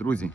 Друзі,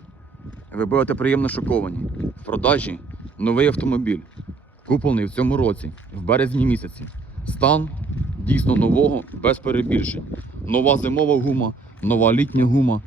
ви будете приємно шоковані. В продажі новий автомобіль, куплений в цьому році, в березні місяці. Стан дійсно нового, без перебільшень. Нова зимова гума, нова літня гума.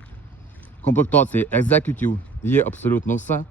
Комплектації Executive є абсолютно все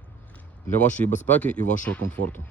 для вашої безпеки і вашого комфорту.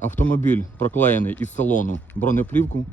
Автомобіль проклеєний із салону бронеплівку,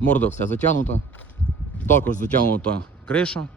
морда вся затягнута, також затягнута криша,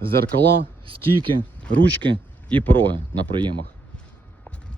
зеркала, стійки, ручки і пороги на приємах.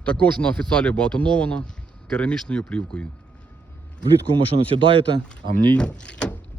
Також на офіціалі багатонована керамічною плівкою. Влітку в машину сідаєте, а в ній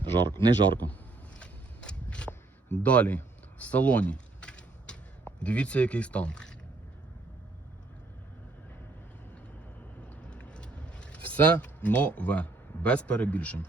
жарко, не жарко. Далі в салоні. Дивіться, який стан. Все нове, без перебільшень.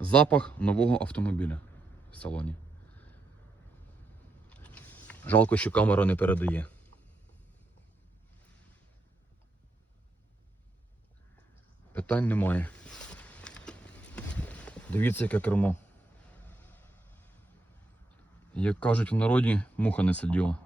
Запах нового автомобіля салоні. Жалко, що камера не передає. Питань немає. Дивіться, яке кермо. Як кажуть в народі, муха не сиділа.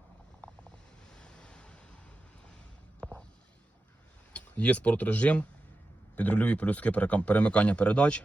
Є спортрежим, підрульові плюски перемикання передач.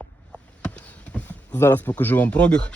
Зараз покажу вам пробіг.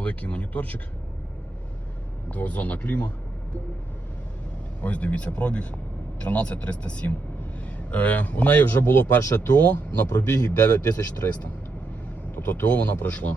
Великий моніторчик, двозонна кліма. Ось дивіться пробіг 13307. Е, у неї вже було перше ТО на пробігі 9300. Тобто ТО вона пройшла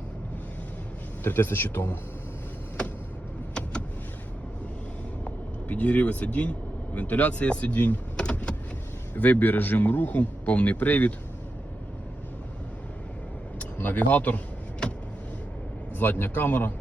3000 тому. Підігріви сидінь, вентиляція сидінь, вибір режиму руху, повний привід, навігатор, задня камера,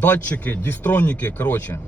датчики, дістроніки, коротше.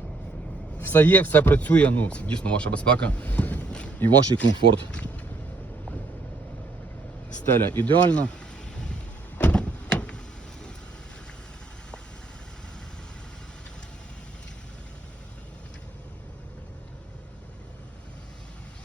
Все є, все працює, ну, це дійсно ваша безпека і ваш комфорт. Стеля ідеальна.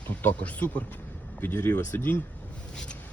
Тут також супер. Підігріви сидінь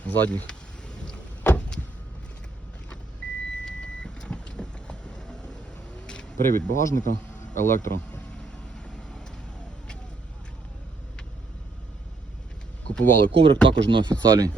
задніх. Привід багажника, електро. Купували коврик також на офіціалі.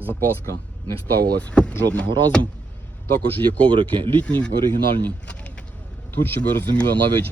Запаска не ставилась жодного разу. Також є коврики літні, оригінальні. Тут, щоб ви розуміли, навіть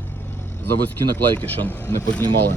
заводські наклейки ще не познімали.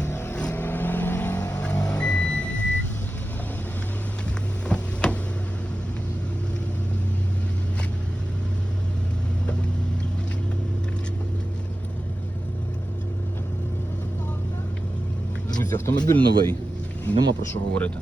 Друзі, автомобіль новий. Нема про що говорити.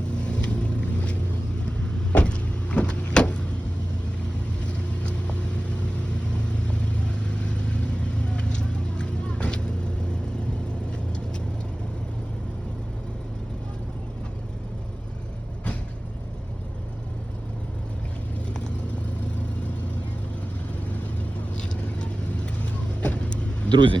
Друзі,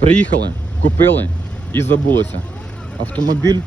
приїхали, купили і забулися. Автомобіль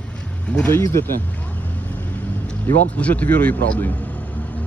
буде їздити і вам служити вірою і правдою.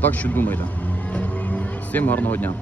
Так що думайте. Всім гарного дня.